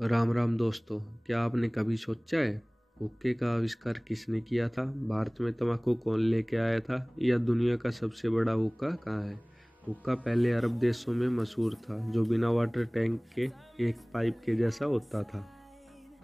राम राम दोस्तों, क्या आपने कभी सोचा है हुक्के का आविष्कार किसने किया था? भारत में तम्बाकू कौन लेके आया था? या दुनिया का सबसे बड़ा हुक्का कहाँ है? हुक्का पहले अरब देशों में मशहूर था, जो बिना वाटर टैंक के एक पाइप के जैसा होता था।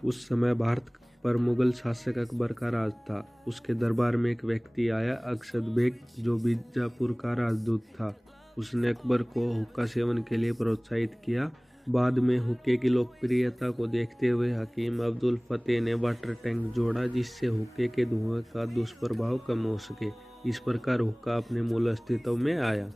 उस समय भारत पर मुगल शासक अकबर का राज था। उसके दरबार में एक व्यक्ति आया अक्षद बेग, जो बीजापुर का राजदूत था। उसने अकबर को हुक्का सेवन के लिए प्रोत्साहित किया। बाद में हुक्के की लोकप्रियता को देखते हुए हकीम अब्दुल फतेह ने वाटर टैंक जोड़ा जिससे हुक्के के धुएँ का दुष्प्रभाव कम हो सके। इस प्रकार हुक्का अपने मूल अस्तित्व में आया।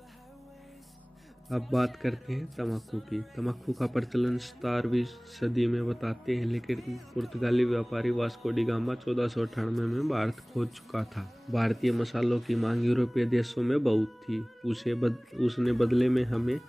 अब बात करते हैं तम्बाकू की। तम्बाकू का प्रचलन सतारहवीं सदी में बताते हैं लेकिन पुर्तगाली व्यापारी वास्को डिगामा चौदह सौ अठानवे में भारत खोज चुका था। भारतीय मसालों की मांग यूरोपीय देशों में बहुत थी। उसे बद, उसने बदले में हमें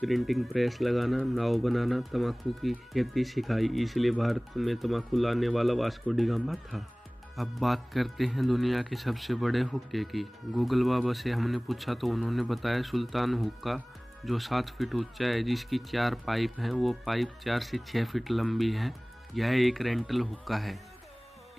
प्रिंटिंग प्रेस लगाना, नाव बनाना तम्बाकू की खेती सिखाई। इसलिए भारत में तम्बाकू लाने वाला वास्को डिगामा था। अब बात करते हैं दुनिया के सबसे बड़े हुक्के की। गूगल बाबा से हमने पूछा तो उन्होंने बताया सुल्तान हुक्का, जो सात फीट ऊँचा है, जिसकी चार पाइप हैं, वो पाइप चार से छः फीट लंबी है। यह एक रेंटल हुक्का है।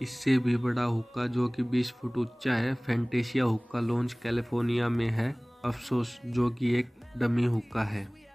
इससे भी बड़ा हुक्का, जो कि 20 फुट ऊँचा है, फैंटेसिया हुक्का लॉन्च कैलिफ़ोर्निया में है। अफसोस, जो कि एक डमी हुक्का है।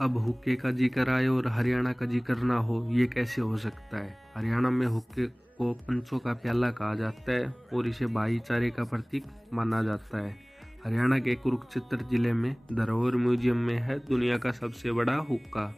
अब हुक्के का ज़िक्र आए और हरियाणा का ज़िक्र ना हो, ये कैसे हो सकता है? हरियाणा में हुक्के को पंचों का प्याला कहा जाता है और इसे भाईचारे का प्रतीक माना जाता है। हरियाणा के कुरुक्षेत्र ज़िले में धरोहर म्यूज़ियम में है दुनिया का सबसे बड़ा हुक्का।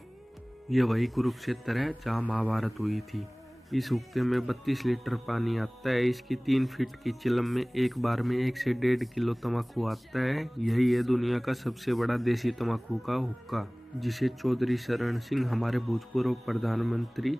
ये वही कुरुक्षेत्र है जहाँ महाभारत हुई थी। इस हुक्के में 32 लीटर पानी आता है, इसकी तीन फीट की चिलम में एक बार में एक से डेढ़ किलो तम्बाकू आता है। यही है दुनिया का सबसे बड़ा देसी तम्बाकू का हुक्का। जिसे चौधरी शरण सिंह, हमारे भूतपूर्व प्रधानमंत्री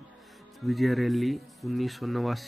विजय रैली उन्नीस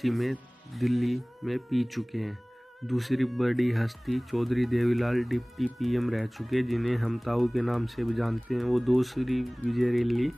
में दिल्ली में पी चुके हैं। दूसरी बड़ी हस्ती चौधरी देवीलाल डिप्टी पीएम रह चुके जिन्हें हम ताऊ के नाम से भी जानते हैं। वो दूसरी विजय रैली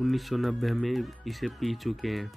1990 में इसे पी चुके हैं।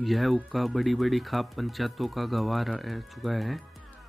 यह उक्का बड़ी बड़ी खाप पंचायतों का गवाह रह चुका है।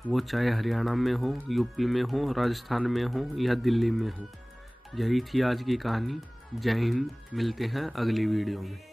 वो चाहे हरियाणा में हो, यूपी में हो, राजस्थान में हो या दिल्ली में हो। यही थी आज की कहानी। जय हिंद मिलते हैं अगली वीडियो में।